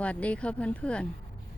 วัสดีครับเพื่อน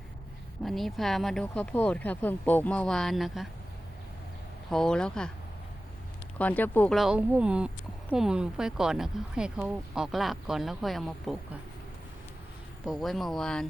ๆ วันนี้พามาดูข้าวโพดค่ะ เพิ่งปลูกเมื่อวานนะคะโผล่แล้วค่ะ ก่อนจะปลูกเราเอาหุ้มหุ้มไว้ก่อนนะคะ ให้เขาออกรากก่อนแล้วค่อยเอามาปลูกค่ะ ปลูกไว้เมื่อวาน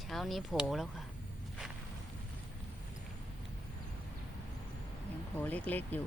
เช้านี้โผล่แล้วค่ะ ยังโผล่เล็กๆอยู่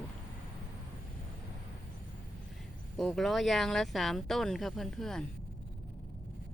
ปลูกล้อยางละสามต้นค่ะเพื่อนๆ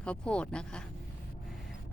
ข้าวโพดนะคะ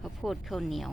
ข้าวโพดข้าวเหนียว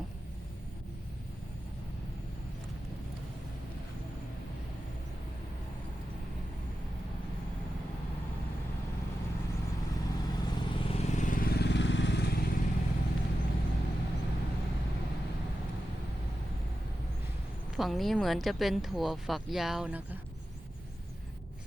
ฝั่งนี้เหมือนจะเป็นถั่วฝักยาวนะคะ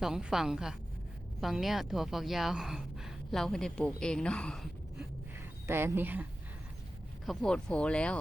สองฝั่งค่ะ ฝั่งเนี้ยถั่วฝักยาว เราไม่ได้ปลูกเองเนาะ แต่เนี่ยข้าวโพดโผล่แล้ว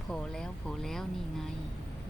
โผล่แล้วโผล่แล้วนี่ไง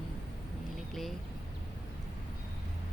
นี่นี่เล็ก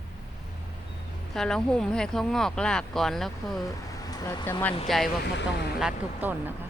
ๆ ถ้าเราหุ้มให้เขางอกรากก่อนแล้วคือเราจะมั่นใจว่าเขาต้องรัดทุกต้นนะคะ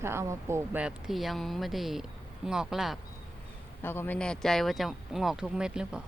ถ้าเอามาปลูกแบบที่ยังไม่ได้งอกราก เราก็ไม่แน่ใจว่าจะงอกทุกเม็ดหรือเปล่า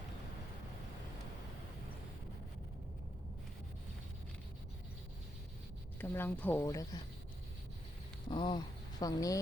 กำลังโผล่เลยค่ะ อ๋อ ฝั่งนี้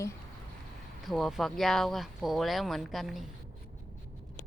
ถั่วฝักยาวค่ะ โผล่แล้วเหมือนกันนี่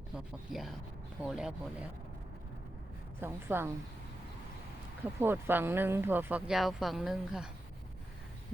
ถั่วฝักยาว โผล่แล้วโผล่แล้ว สองฝั่ง ข้าวโพดฝั่งหนึ่งถั่วฝักยาวฝั่งหนึ่งค่ะ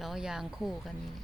ล้อยางคู่กันนี่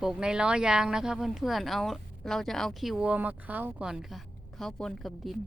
ปลูกในล้อยางนะคะเพื่อนๆ เอาเราจะเอาขี้วัวมาเข้าก่อนค่ะเข้าปนกับดิน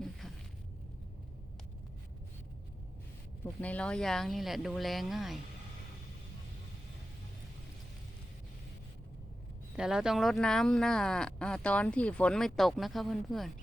นี่ค่ะ ปลูกในล้อยางนี่แหละดูแลง่าย แต่เราต้องรดน้ำหน้าอตอนที่ฝนไม่ตกนะคะเพื่อนๆ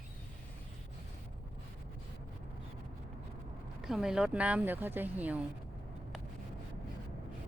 ถ้าไม่รดน้ำเดี๋ยวเขาจะเหี่ยว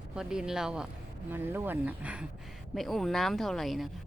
เพราะดินเราอะ มันล้วนอะไม่อุ้มน้ำเท่าไหร่นะคะ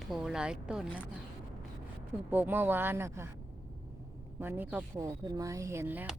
โผล่หลายต้นนะคะเพิ่งปลูกเมื่อวานนะคะ วันนี้ก็โผล่ขึ้นมาให้เห็นแล้ว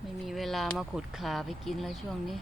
ไม่มีเวลามาขุดขาไปกินแล้วช่วงนี้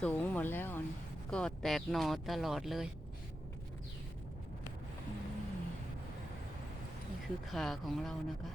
สูงหมดแล้วก็แตกหนอตลอดเลยอืมนี่ คือขาของเรานะคะ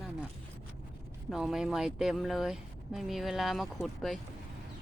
นั่นอะหน่อใหม่ๆเต็มเลย ไม่มีเวลามาขุดไป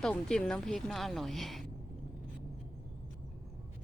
ต้มจิ้มน้ำพริกน่าอร่อย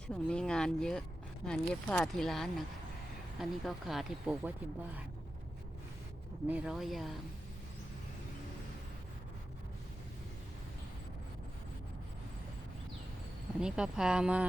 ช่วงนี้งานเยอะ งานเย็บผ้าที่ร้านนะคะ อันนี้ก็ขาที่ปลูกไว้ที่บ้านปลูกในร้อยยาง อันนี้ก็พามา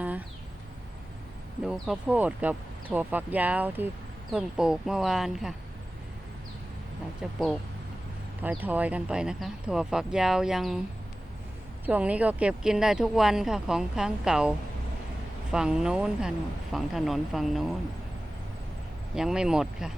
ดูข้าวโพดกับถั่วฝักยาวที่เพิ่งปลูกเมื่อวานค่ะ เราจะปลูกถอยๆกันไปนะคะ ถั่วฝักยาวยังช่วงนี้ก็เก็บกินได้ทุกวันค่ะของค้างเก่า ฝั่งโน้นค่ะฝั่งถนนฝั่งโน้น ยังไม่หมดค่ะ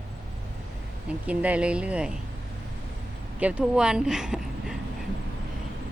ยังกินได้เรื่อยๆ เก็บทุกวันค่ะ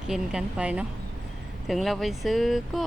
กินกันไปเนาะ ถึงเราไปซื้อก็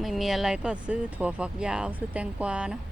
ไม่มีอะไรก็ซื้อถั่วฝักยาว ซื้อแตงกวาเนาะ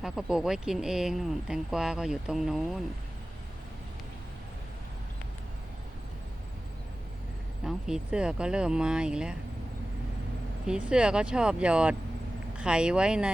เราก็ปลูกไว้กินเองนู่นแตงกวาก็อยู่ตรงโน้น น้องผีเสื้อก็เริ่มมาอีกแล้ว ผีเสื้อก็ชอบหยอดไข่ไว้ใน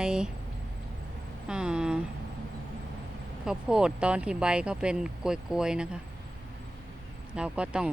ข้าวโพดตอนที่ใบเขาเป็นกลวยๆนะคะ เราก็ต้อง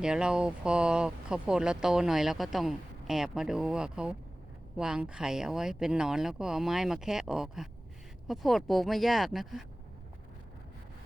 เดี๋ยวเราพอข้าวโพดเราโตหน่อยเราก็ต้องแอบมาดูว่าเขาวางไข่เอาไว้เป็นหนอนแล้วก็เอาไม้มาแคะออกค่ะข้าวโพดปลูกไม่ยากนะคะ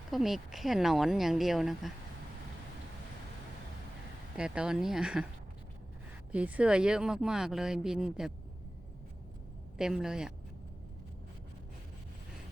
ก็มีแค่หนอนอย่างเดียวนะคะ แต่ตอนนี้ผีเสื้อเยอะมาก ๆ เลยบินแต่เต็มเลยอะ่ะ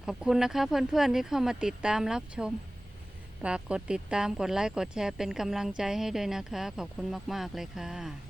ขอบคุณนะคะเพื่อน ๆ ที่เข้ามาติดตามรับชม ฝากกดติดตามกดไลค์กดแชร์เป็นกำลังใจให้ด้วยนะคะ ขอบคุณมาก ๆ เลยค่ะ